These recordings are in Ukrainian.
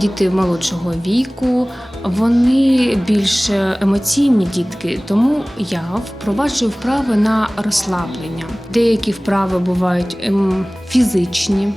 діти молодшого віку, вони більш емоційні дітки, тому я впроваджую вправи на розслаблення. Деякі вправи бувають ем, фізичні,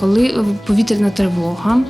коли повітряна тривога,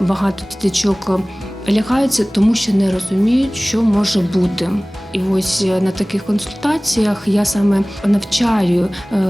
багато діточок лягаються, тому що не розуміють, що може бути. І ось е, на таких консультаціях я саме навчаю е,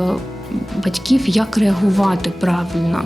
батьків, як реагувати правильно.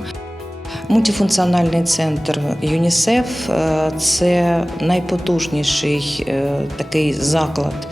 Мультифункціональний центр ЮНІСЕФ е, це найпотужніший е, такий заклад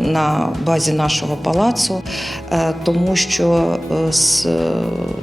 на базі нашого палацу, е, тому що е, з, е,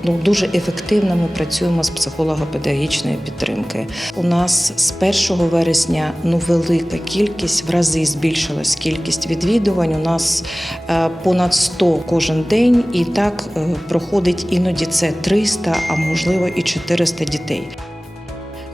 ну, дуже ефективно ми працюємо з психолого-педагогічної підтримки. У нас з 1 вересня ну, велика кількість, в рази збільшилась кількість відвідувань. У нас е, понад 100 кожен день, і так е, проходить іноді це 300, а можливо і 400 дітей.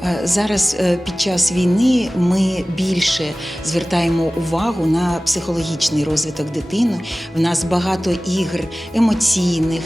Е, Зараз е, під час війни ми більше звертаємо увагу на психологічний розвиток дитини. В нас багато ігр емоційних.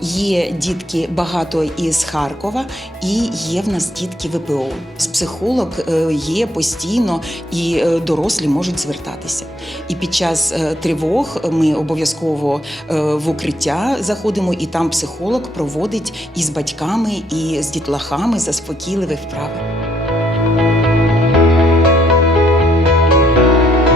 Є дітки багато із Харкова, і є в нас дітки ВПО. З психолог е, є постійно, і е, дорослі можуть звертатися. І під час е, тривог ми обов'язково в укриття заходимо, і там психолог проводить із батьками, і з дітлахами заспокійливі вправи.